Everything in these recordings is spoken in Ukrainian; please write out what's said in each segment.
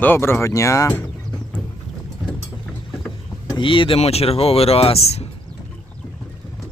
Доброго дня. Їдемо черговий раз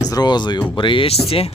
з розою в бричці.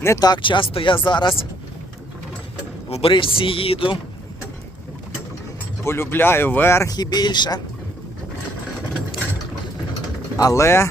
Не так часто я зараз в бричці їду. Полюбляю верхи більше. Але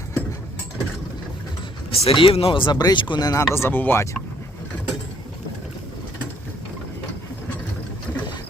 все рівно за бричку не треба забувати.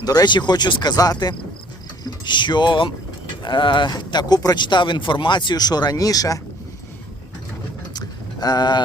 До речі, хочу сказати, що е, таку прочитав інформацію, що раніше е,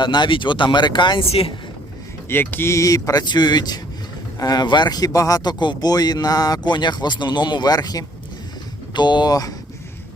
навіть от американці, які працюють е, верхи багато ковбої на конях, в основному верхи, то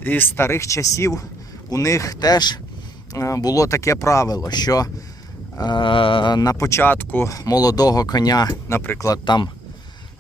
із старих часів у них теж було таке правило, що е, на початку молодого коня, наприклад, там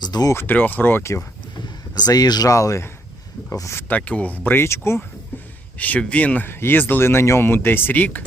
з двох-трьох років заїжджали в таку в бричку, щоб він їздили на ньому десь рік.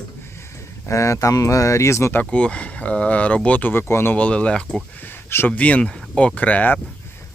Е, Там е, різну таку е, роботу виконували легку, щоб він окреп,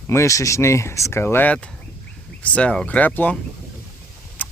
мишечний скелет, все окрепло.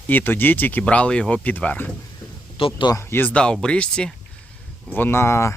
І тоді тільки брали його під верх. Тобто їзда в бричці, вона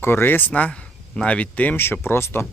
корисна навіть тим, що просто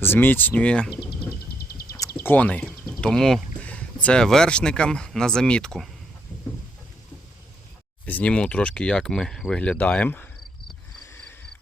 зміцнює коней. Тому це вершникам на замітку. Зніму трошки, як ми виглядаємо.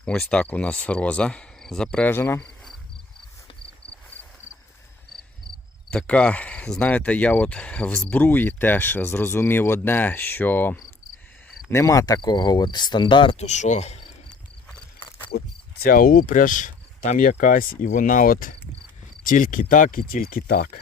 Ось так у нас роза запряжена. Така, знаєте, я от в збруї теж зрозумів одне, що нема такого от стандарту, що от ця упряж там якась і вона от тільки так і тільки так.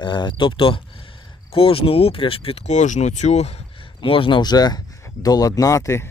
Е, тобто кожну упряж під кожну цю можна вже доладнати,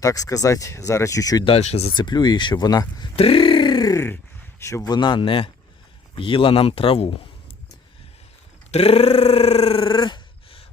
так сказати, зараз чуть-чуть далі зацеплю її, щоб вона щоб вона не їла нам траву.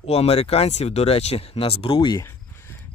У американців, до речі, на збруї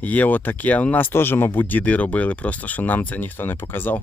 є отаке. У нас теж, мабуть, діди робили, просто що нам це ніхто не показав.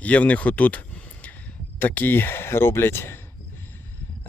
Є в них отут такі роблять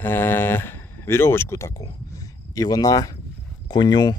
е, вірьовочку таку. І вона коню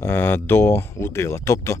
е, до удила. Тобто,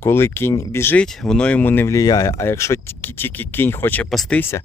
коли кінь біжить, воно йому не впливає. А якщо тільки кінь хоче пастися,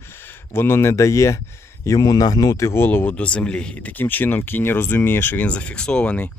воно не дає йому нагнути голову до землі. І таким чином кінь розуміє, що він зафіксований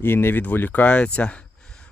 і не відволікається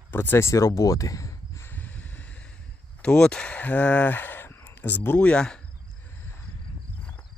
в процесі роботи. То от е, збруя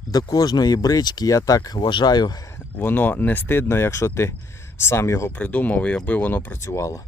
до кожної брички, я так вважаю, воно не стидно, якщо ти сам його придумав і аби воно працювало.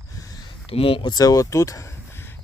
Тому оце отут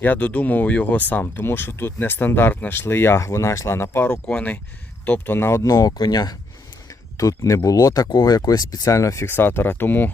я додумав його сам, тому що тут нестандартна шлея, вона йшла на пару коней. Тобто на одного коня тут не було такого якогось спеціального фіксатора, тому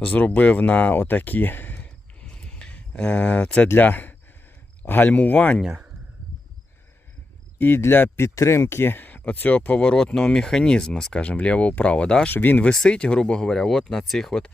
зробив на отакі е, це для гальмування і для підтримки оцього поворотного механізму, скажімо, ліво-вправо. Да? Він висить, грубо говоря, от на цих от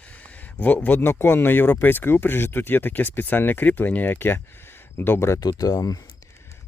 в, в одноконно європейській упряжі тут є таке спеціальне кріплення, яке добре тут ем,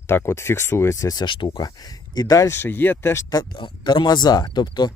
так от фіксується ця штука. І далі є теж тормоза. Тобто,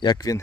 як він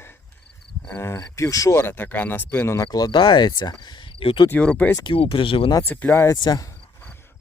е, півшора така на спину накладається. І отут європейські упряжі, вона цепляється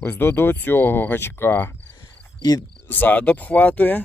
ось до, до цього гачка. І зад обхватує.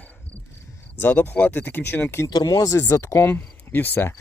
Зад обхватує, таким чином кінь тормозить задком і все.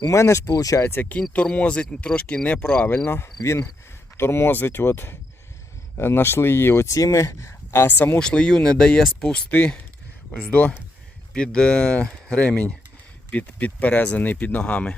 У мене ж виходить, кінь тормозить трошки неправильно. Він тормозить от е, на шлеї оціми, а саму шлею не дає сповзти ось до під е, ремінь, під, підперезаний під ногами.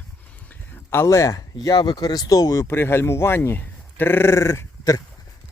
Але я використовую при гальмуванні. Трррр, тр.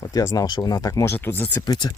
От я знав, що вона так може тут зацепитися.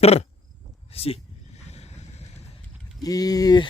Тр. Сі. І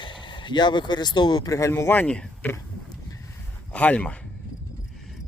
я використовую при гальмуванні гальма.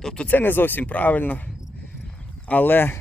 Тобто це не зовсім правильно, але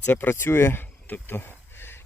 це працює. Тобто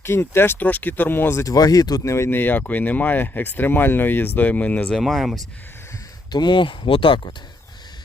Кінь теж трошки тормозить, ваги тут ніякої немає. Екстремальною їздою ми не займаємось. Тому отак от.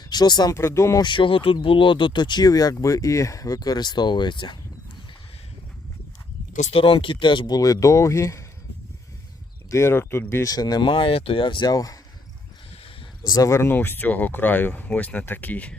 Що сам придумав, з чого тут було, доточив, якби і використовується. Посторонки теж були довгі. Дирок тут більше немає, то я взяв, завернув з цього краю ось на такий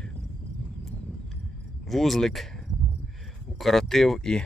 вузлик, укоротив і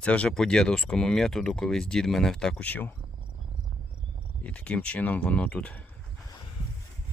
це вже по дідовському методу, колись дід мене так учив. І таким чином воно тут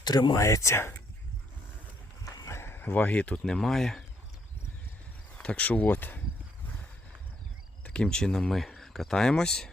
тримається. Ваги тут немає. Так що от, таким чином ми катаємось.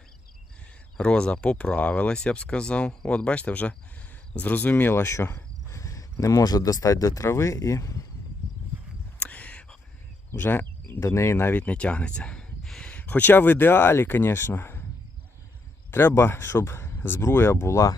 Роза поправилась, я б сказав. От, бачите, вже зрозуміла, що не може достати до трави і вже до неї навіть не тягнеться. Хоча в ідеалі, звісно, треба, щоб збруя була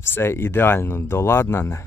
все ідеально доладнане.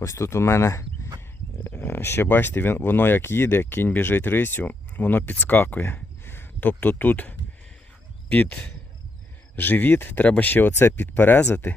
Ось тут у мене е, ще бачите, воно як їде, кінь біжить рисю, воно підскакує. Тобто тут під живіт треба ще оце підперезати,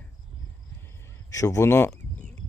щоб воно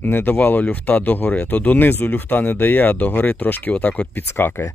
не давало люфта догори. То донизу люфта не дає, а догори трошки отак от підскакає.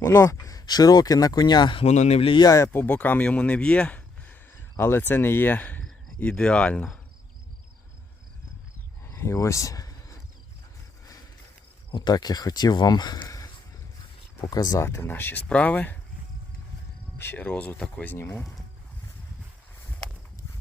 Воно широке на коня, воно не вліяє, по бокам йому не б'є, але це не є ідеально. І ось отак я хотів вам показати наші справи. Ще розу таку зніму.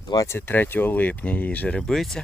23 липня їй жеребиця.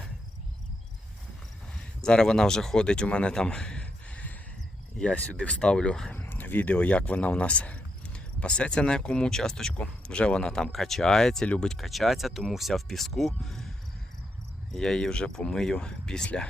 Зараз вона вже ходить у мене там. Я сюди вставлю відео, як вона у нас пасеться на якому участочку. Вже вона там качається, любить качатися, тому вся в піску. Я її вже помию після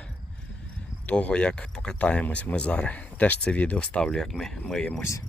того, як покатаємось ми зараз. Теж це відео вставлю, як ми миємось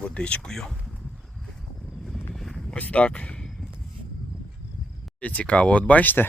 водичкою. Ось так. Є цікаво, от бачите,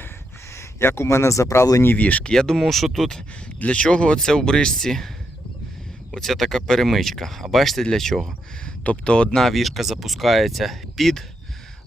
як у мене заправлені вішки. Я думав, що тут для чого оце у брижці оця така перемичка. А бачите для чого? Тобто одна вішка запускається під,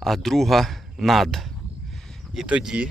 а друга над. І тоді,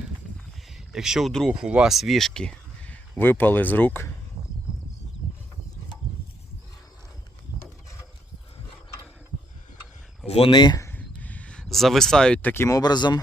якщо вдруг у вас вішки випали з рук, вони зависають таким образом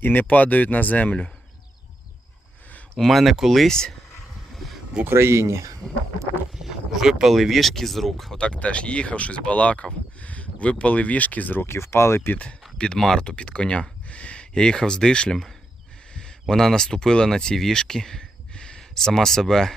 і не падають на землю. У мене колись в Україні випали вішки з рук. Отак теж їхав, щось балакав. Випали вішки з рук і впали під, під марту, під коня. Я їхав з дишлем. Вона наступила на ці вішки, сама себе,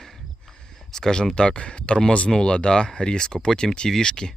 скажімо так, тормознула да, різко. Потім ті вішки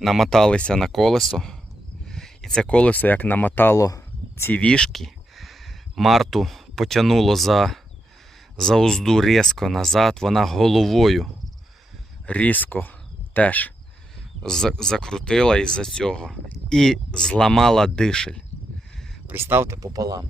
намоталися на колесо. І це колесо, як намотало ці вішки, Марту потягнуло за, за узду різко назад, вона головою різко теж закрутила із-за цього і зламала дишель. Представте пополам.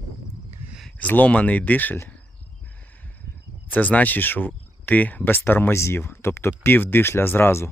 Зломаний дишель. Це значить, що ти без тормозів. Тобто пів дишля зразу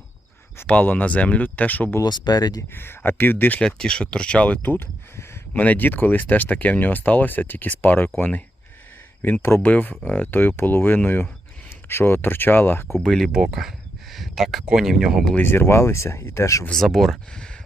впало на землю, те, що було спереді, а пів дишля ті, що торчали тут. Мене дід колись теж таке в нього сталося, тільки з парою коней. Він пробив е, тою половиною, що торчала кубилі бока. Так коні в нього були зірвалися і теж в забор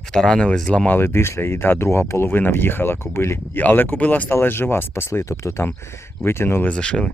втаранились, зламали дишля, і та друга половина в'їхала кубилі. Але кубила стала жива, спасли, тобто там витягнули, зашили.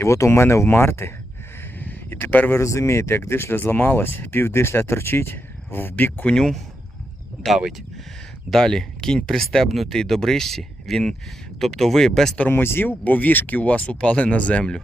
І от у мене в марти. І тепер ви розумієте, як дишля зламалась, пів дишля торчить, в бік коню давить. Далі кінь пристебнутий до брищі. Він, тобто ви без тормозів, бо вішки у вас упали на землю.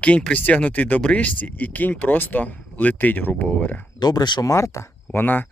Кінь пристягнутий до брищі і кінь просто летить, грубо говоря. Добре, що Марта, вона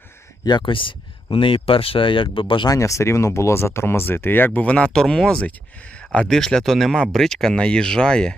якось в неї перше якби, бажання все рівно було затормозити. Якби вона тормозить, а дишля то нема, бричка наїжджає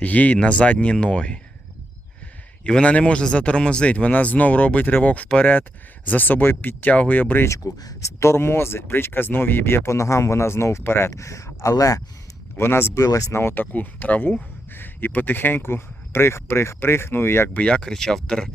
їй на задні ноги. І вона не може затормозити. Вона знов робить ривок вперед, за собою підтягує бричку, тормозить, бричка знов її б'є по ногам, вона знов вперед. Але вона збилась на отаку траву і потихеньку прих, прих, прих, ну і якби я кричав тр.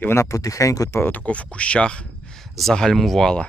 і вона потихеньку отако в кущах загальмувала.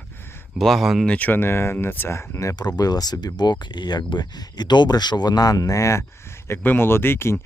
Благо нічого не, не це не пробила собі бок. І якби і добре, що вона не. Якби молодий кінь,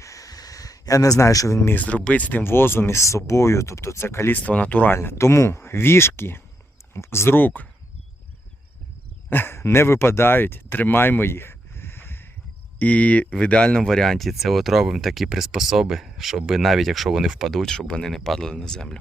я не знаю, що він міг зробити з тим возом із собою. Тобто це каліцтво натуральне. Тому вішки з рук не випадають, тримаймо їх. І в ідеальному варіанті це от робимо такі приспособи, щоб навіть якщо вони впадуть, щоб вони не падали на землю.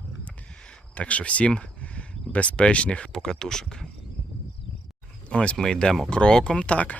Так що всім безпечних покатушок. Ось ми йдемо кроком, так.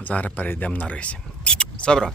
Зараз перейдемо на рисі. Собро.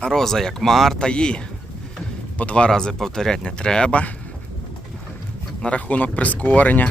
Роза як Марта, їй по два рази повторяти не треба. На рахунок прискорення.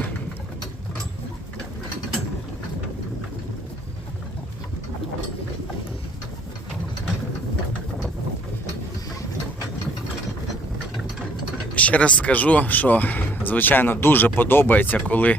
Ще раз скажу, що звичайно дуже подобається, коли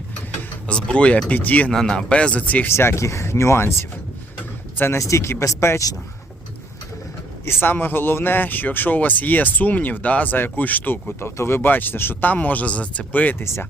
збруя підігнана без оцих всяких нюансів. Це настільки безпечно. І саме головне, що якщо у вас є сумнів да, за якусь штуку, тобто ви бачите, що там може зацепитися,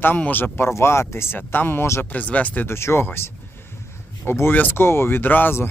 там може порватися, там може призвести до чогось, обов'язково відразу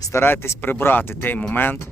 старайтесь прибрати той момент,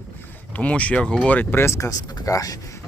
тому що, як говорить присказка,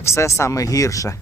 все саме гірше,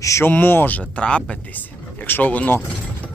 що може трапитись, якщо воно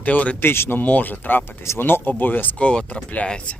теоретично може трапитись, воно обов'язково трапляється.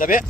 Собі.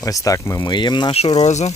Ось так ми миємо нашу розу.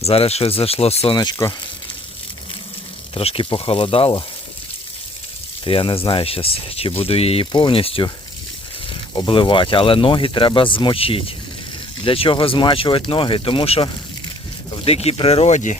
Зараз щось зайшло сонечко. Трошки похолодало. То я не знаю щас, чи буду її повністю обливати, але ноги треба змочити. Для чого змачувати ноги? Тому що в дикій природі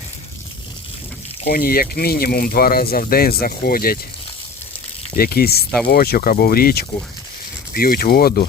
коні як мінімум два рази в день заходять в якийсь ставочок або в річку, п'ють воду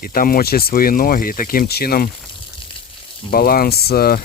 і там мочать свої ноги і таким чином баланс е,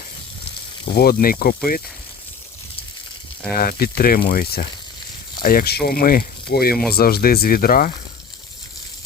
водний копит е, підтримується. А якщо ми поїмо завжди з відра,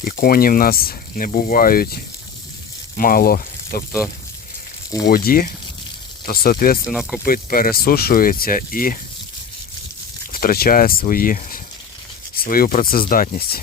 і коні в нас не бувають мало, тобто у воді, то соответственно копит пересушується і втрачає свої, свою працездатність.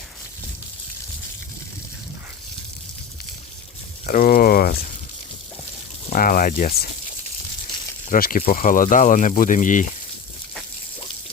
Роз. Молодець. Трошки похолодало, не будемо їй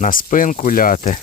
на спинку ляти,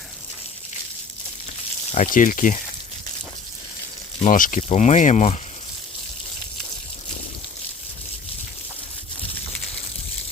а тільки ножки помиємо.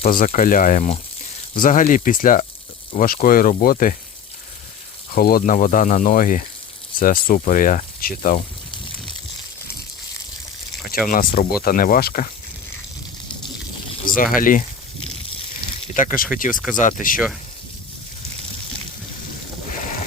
Позакаляємо. Взагалі після важкої роботи холодна вода на ноги. Це супер, я читав. Хоча в нас робота не важка взагалі. Також хотів сказати, що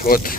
от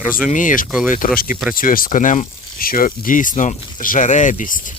розумієш, коли трошки працюєш з конем, що дійсно жеребість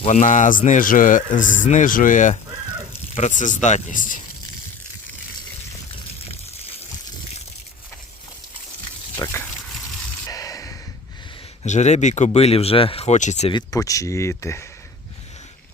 вона знижує, знижує працездатність. Так. Жеребій кобилі вже хочеться відпочити,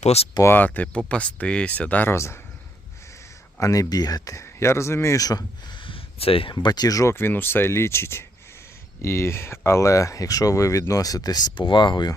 поспати, попастися, да, Роза? А не бігати. Я розумію, що цей батіжок він усе лічить І, але якщо ви відноситесь з повагою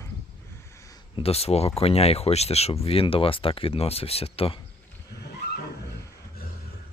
до свого коня і хочете, щоб він до вас так відносився, то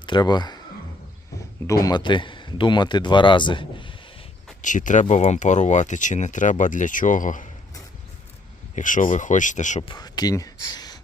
треба думати, думати два рази, чи треба вам парувати, чи не треба, для чого. Якщо ви хочете, щоб кінь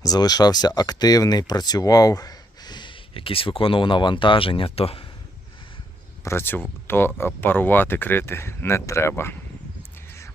залишався активний, працював, якісь виконував навантаження, то, працю... то е, парувати, крити не треба.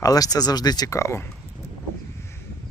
Але ж це завжди цікаво.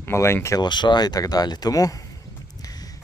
Маленьке лоша і так далі. Тому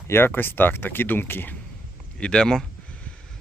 якось так, такі думки. Йдемо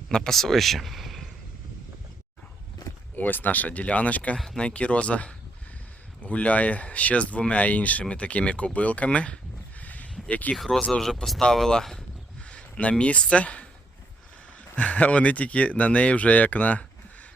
на пасовище. Ось наша діляночка, на якій роза гуляє ще з двома іншими такими кобилками, яких роза вже поставила на місце. Вони тільки на неї вже як на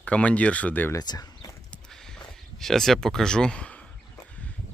командиршу дивляться. Зараз я покажу,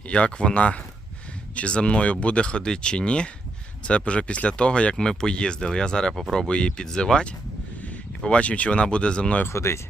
як вона чи за мною буде ходити, чи ні. Це вже після того, як ми поїздили. Я зараз попробую її підзивати і побачимо, чи вона буде за мною ходити.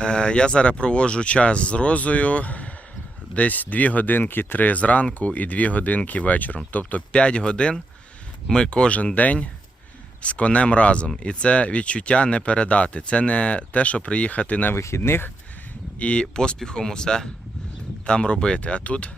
Е, Я зараз проводжу час з розою десь 2 годинки 3 зранку і 2 годинки вечором. Тобто 5 годин ми кожен день з конем разом. І це відчуття не передати. Це не те, що приїхати на вихідних і поспіхом усе там робити. А тут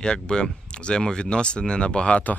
якби взаємовідносини набагато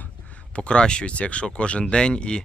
покращуються, якщо кожен день і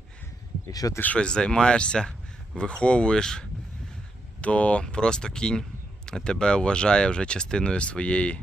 якщо ти щось займаєшся, виховуєш, то просто кінь тебе вважає вже частиною своєї,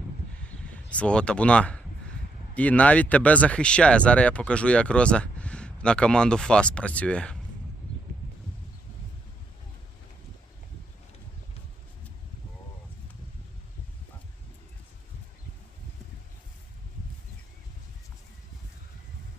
свого табуна. І навіть тебе захищає. Зараз я покажу, як Роза на команду ФАС працює.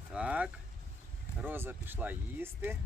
Так, Роза пішла їсти.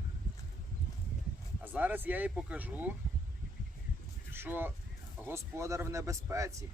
А зараз я їй покажу, що господар в небезпеці.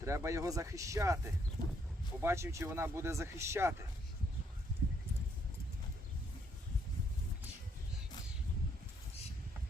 Треба його захищати. Побачив, чи вона буде захищати.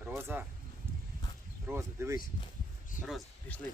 Роза. Роза, дивись. Роза, пішли.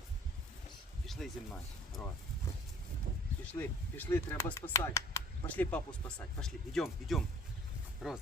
Пішли зі мною. Роза. Пішли, пішли, треба спасати. Пошли папу спасать. Пошли, идем, идем. Роз,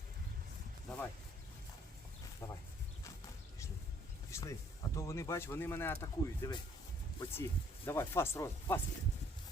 давай. Давай. Пішли. Пішли. А то вони, бач, вони мене атакують. Диви. Оці. Давай, фас, Роз, фас.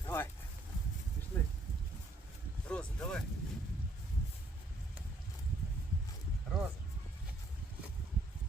Давай. Пішли. Роз, давай. Роз.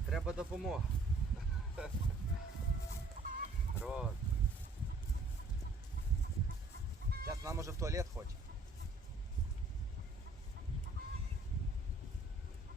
Треба допомога. Роз. Зараз вона може в туалет хоче.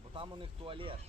Бо там у них туалет.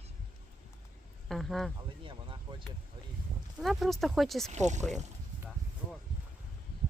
Ага. Але ні, вона хоче горіти. Вона просто хоче спокою. Так, Роза,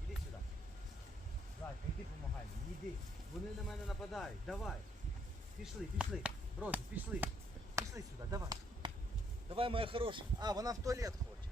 іди сюди. Зайка, іди помагай мені, іди. Вони на мене нападають. Давай. Пішли, пішли. Роза, пішли. Пішли сюди, давай. Давай, моя хороша. А, вона в туалет хоче.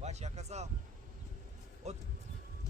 Бач, я казав. От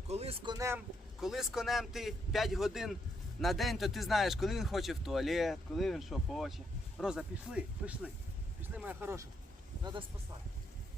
коли з конем, коли з конем ти 5 годин на день, то ти знаєш, коли він хоче в туалет, коли він що хоче. Роза, пішли, пішли. Пішли, моя хороша. Треба спасати.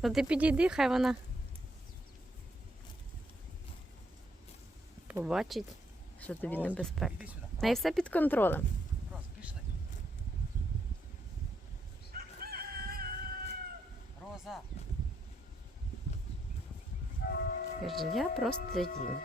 Ну ти підійди, хай вона побачить, що тобі небезпека. Сюди. Все під контролем. Роз, пішли. Роза. Каже, я просто їм.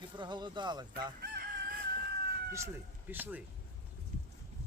Ти проголодалась, так? Да? Пішли, пішли.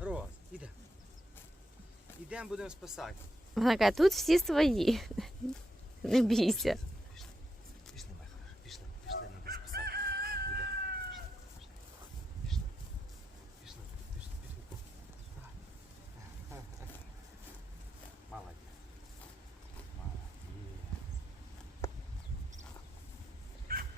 Роз, іде. Ідемо будемо спасати. Вона каже, тут всі свої. Не бійся.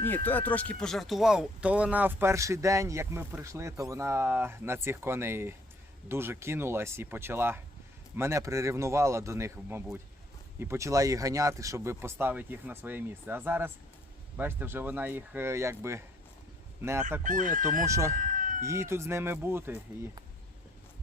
Ні, то я трошки пожартував. То вона в перший день, як ми прийшли, то вона на цих коней дуже кинулась і почала. Мене прирівнувала до них, мабуть. І почала їх ганяти, щоб поставити їх на своє місце. А зараз, бачите, вже вона їх е, якби не атакує, тому що їй тут з ними бути. І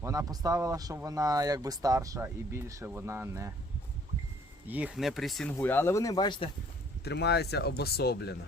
Вона поставила, що вона якби старша і більше вона не їх не пресінгує. Але вони, бачите, тримаються обособлено.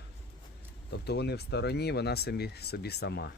Тобто вони в стороні, вона собі, собі сама.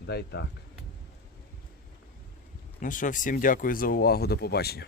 Дай так. Ну що, всім дякую за увагу, до побачення.